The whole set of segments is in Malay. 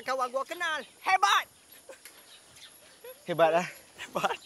lah kawan gua kenal. Hebat. Hebat lah. Hebat.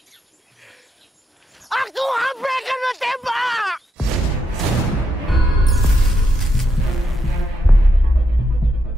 Aku hampir kena tembak.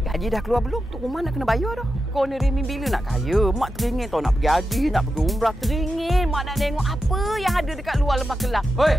Gaji dah keluar belum? Tu rumah nak kena bayar dah. Kau ni Remy bila nak kaya? Mak teringin tau nak pergi haji, nak pergi umrah. Teringin. Mak nak tengok apa yang ada dekat luar lembah kelak. Hoi!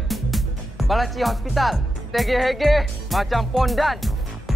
Balaci Hospital. Tege-hege macam pondan.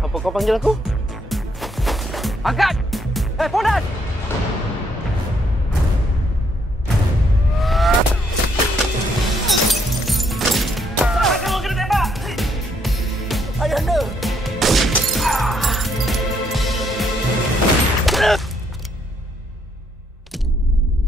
Apa kau panggil aku? Angkat! Eh, pondan! Ayahanda.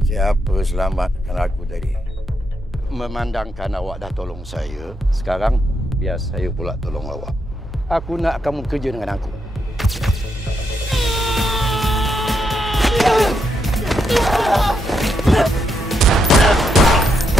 Siapa selamatkan aku tadi? Memandangkan awak dah tolong saya, sekarang biar saya pula tolong awak. Aku nak kamu kerja dengan aku.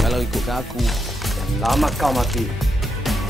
Kalau ikutkan aku, dan lama kau mati,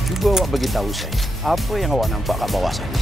cuba awak beritahu saya, apa yang awak nampak kat bawah sana?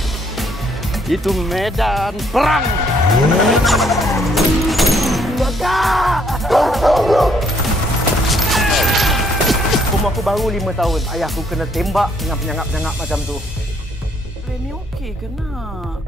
Itu medan perang! Umur aku baru lima tahun. Ayahku kena tembak dengan penyangap-penyangap macam tu. Okey ke nak?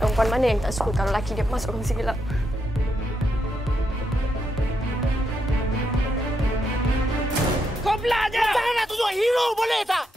Perempuan mana yang tak suka kalau lelaki dia masuk kongsi gelap? Kau belajar. Jangan nak tunjuk hero boleh tak?